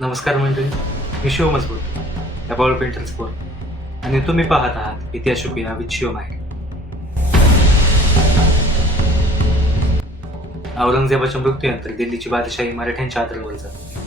नमस्कार मंडळी मी शिव मजबूत अबाउट बॉल पेंटर आणि तुम्ही पाहत आहात इतिहास शुपिया विथ शिव माहिती औरंगजेबाच्या मृत्यूनंतर दिल्लीची बादशाही मराठ्यांच्या आदरावर जाते.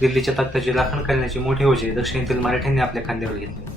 दिल्लीच्या तख्ताची राखण करण्याचे मोठी ओझे दक्षिणेतील मराठ्यांनी आपल्या खांद्यावर घेतले.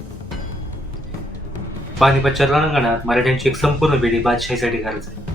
पानिपतच्या रणांगणात मराठ्यांची एक संपूर्ण बेडी बादशाहीसाठी गरज आहे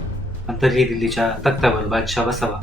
आणि तरीही दिल्लीच्या तख्तावर बादशाह बसावा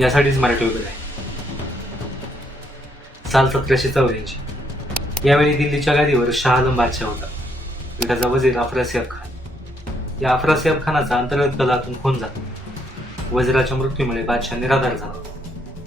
यासाठीच मराठी उभे आहे साल सतराशे चौऱ्याऐंशी. यावेळी दिल्लीच्या गादीवर शहालम बादशाह होता. त्याचा वजीर अफरासियाब खान. या अफरासियाब खानाचा अंतर्गत कलातून खून झाला. वजिराच्या मृत्यूमुळे बादशाह निराधार झाला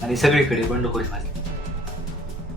आणि सगळीकडे बंडखोरी झाली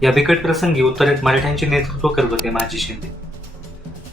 या बिकट प्रसंगी उत्तरेत मराठ्यांचे नेतृत्व करत होते माजी शिंदे.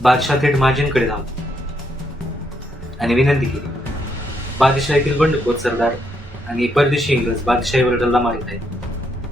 बादशाह थेट माजींकडे धावला. आणि विनंती केली. बादशाहीतील बंडखोर सरदार आणि परदेशी इंग्रज बादशाहीवर डल्ला मारित आहेत.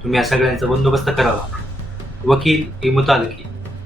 तुम्ही या सगळ्यांचा बंदोबस्त करावा. वकील इमुतालकी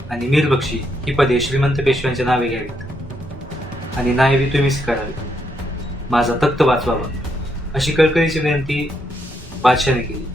आणि मीर बक्षी ही पदे श्रीमंत पेशव्यांच्या नावे घ्यावीत. आणि नायबी तुम्हीच करावी माझा तख्त वाचवावा. अशी कळकळीची विनंती बादशाने केली.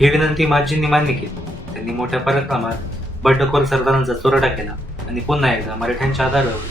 ही विनंती माजींनी मान्य केली. त्यांनी मोठ्या पराक्रमात बड्डखोर सरदारांचा चोरटा केला आणि पुन्हा एकदा मराठ्यांच्या आधारावर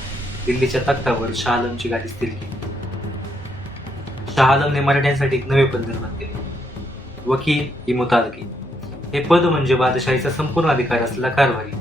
दिल्लीच्या तख्तावर शहालमची आलमची गादी स्थिर केली. शहालमने आलमने मराठ्यांसाठी एक नवे पद निर्माण वकील ही मुतालकी. हे पद म्हणजे बादशाहीचा संपूर्ण अधिकार असलेला कारभारी.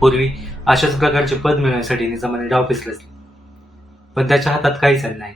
पूर्वी अशाच प्रकारचे पद मिळवण्यासाठी निजामाने डाव पिसरसले पण त्याच्या हातात काहीच आले नाही.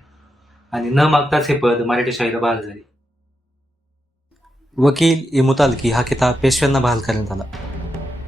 आणि न मागताच हे पद मराठीशाहीला बहाल झाले. वकील इमुतालकी हा किताब पेशव्यांना बहाल करण्यात आला.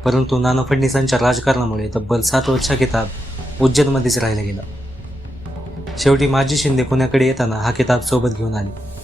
परंतु नाना फडणीसांच्या राजकारणामुळे तब्बल सात वर्ष किताब उज्जैनमध्येच राहिला गेला. शेवटी माजी शिंदे पुण्याकडे येताना हा किताब सोबत घेऊन आले.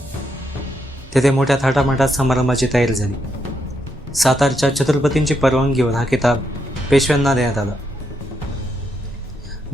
तेथे मोठ्या थाटामाटात समारंभाची तयारी झाली. सातारच्या छत्रपतींची परवानगी घेऊन हा किताब पेशव्यांना देण्यात आला.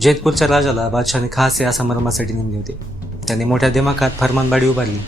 जेतपूरच्या राजाला बादशाने खास या समारंभासाठी नेमले होते. त्यांनी मोठ्या दिमाखात फरमानबाडी उभारली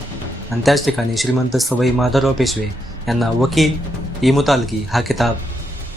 आणि त्याच ठिकाणी श्रीमंत सवई माधवराव पेशवे यांना वकील इमुतालकी हा किताब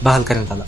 बहाल करण्यात आला.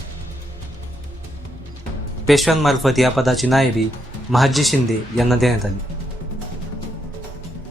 पेशव्यांमार्फत या पदाची नायबी महाजी शिंदे यांना देण्यात आली.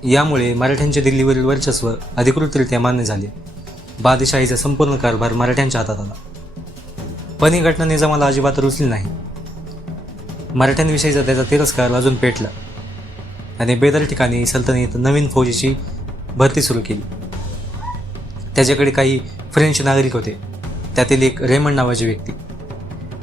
यामुळे मराठ्यांचे दिल्लीवरील वर्चस्व अधिकृतरित्या मान्य झाले. बादशाहीचा संपूर्ण कारभार मराठ्यांच्या हातात आला. पण ही घटना निजामाला अजिबात रुचली नाही. मराठ्यांविषयीचा त्याचा तिरस्कार अजून पेटला. आणि बेदर ठिकाणी सल्तनीत नवीन फौजीची भरती सुरू केली. त्याच्याकडे काही फ्रेंच नागरिक होते. त्यातील एक रेमंड नावाची व्यक्ती.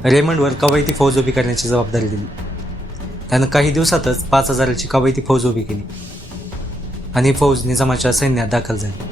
रेमंडवर कवायती फौज उभी करण्याची जबाबदारी दिली. त्यानं काही दिवसातच पाच हजाराची कवायती फौज उभी केली. आणि फौज निजामाच्या सैन्यात दाखल झाली.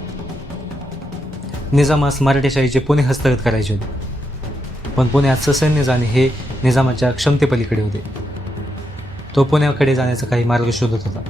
निजामास मराठेशाहीचे पुणे हस्तगत करायचे होते. पण पुण्यात ससैन्य जाणे हे निजामाच्या क्षमतेपलीकडे होते. तो पुण्याकडे जाण्याचा काही मार्ग शोधत होता.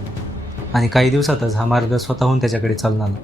आणि काही दिवसातच हा मार्ग स्वतःहून त्याच्याकडे चालून आला.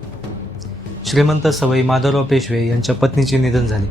श्रीमंत सवई माधवराव पेशवे यांच्या पत्नीचे निधन झाले.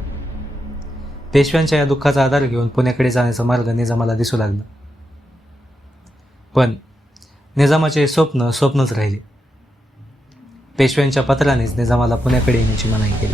पेशव्यांच्या या दुःखाचा आधार घेऊन पुण्याकडे जाण्याचा मार्ग निजामाला दिसू लागला. पण निजामाचे स्वप्न स्वप्नच राहिले. पेशव्यांच्या पत्रानेच निजामाला पुण्याकडे येण्याची मनाई केली.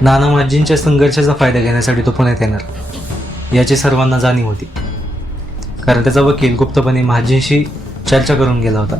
नाना माजींच्या संघर्षाचा फायदा घेण्यासाठी तो पुण्यात येणार. याची सर्वांना जाणीव होती. कारण त्याचा वकील गुप्तपणे महाजींशी चर्चा करून गेला होता.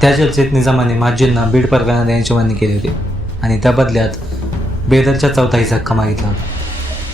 त्या चर्चेत निजामाने महाजींना बीड परवाना देण्याची मागणी केली होती. आणि त्या बदल्यात बेदरच्या चौथाही हक्का मागितला होता.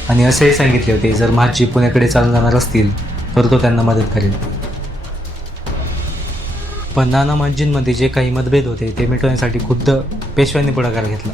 आणि असेही सांगितले होते जर महाजी पुण्याकडे चालून जाणार असतील तर तो त्यांना मदत करेल. पण नाना माजींमध्ये जे काही मतभेद होते ते मिटवण्यासाठी खुद्द पेशव्यांनी पुढाकार घेतला.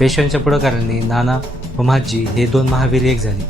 पेशव्यांच्या पुढाकारांनी नाना व माजी हे दोन महावीर एक झाले.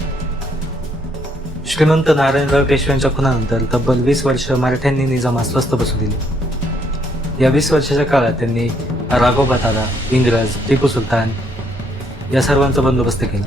श्रीमंत नारायणराव पेशव्यांच्या खुनानंतर तब्बल वीस वर्ष मराठ्यांनी निजामास स्वस्त बसू दिले. या वीस वर्षाच्या काळात त्यांनी राघोबा तारा इंग्रज टिपू सुलतान या सर्वांचा बंदोबस्त केला.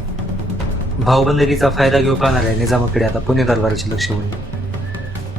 भाऊबंदकीचा फायदा घेऊ पाहणाऱ्या निजामाकडे आता पुणे दरबाराचे लक्ष वळले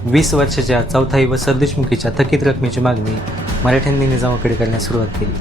वीस वर्षाच्या चौथाई व सरदेशमुखीच्या थकीत रकमेची मागणी मराठ्यांनी निजामाकडे करण्यास सुरुवात केली.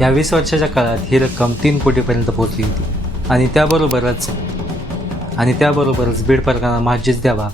या वीस वर्षाच्या काळात ही रक्कम तीन कोटीपर्यंत पोहोचली होती. आणि त्याबरोबरच आणि त्याबरोबरच बीड परगाना महाजीच द्यावा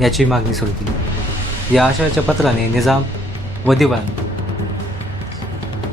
याची मागणी सुरू केली. या आशयाच्या पत्राने निजाम व दिवाण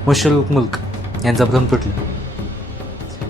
मुशरुक मुल्क यांचा भ्रम तुटला.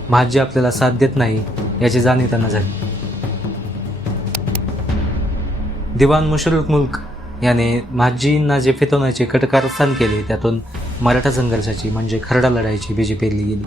महाजी आपल्याला साथ देत नाही याची जाणीव त्यांना झाली. दिवाण मुशरुक मुल्क याने महाजींना जे फितवण्याचे कटकारस्थान केले त्यातून मराठा संघर्षाची म्हणजे खरडा लढाईची बीजी पेरली गेली.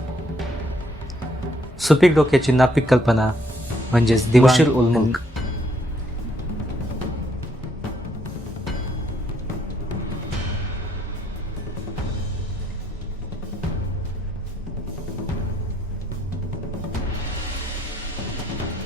सुपीक डोक्याची नापीक कल्पना म्हणजेच दिवशीर उल्मुल्क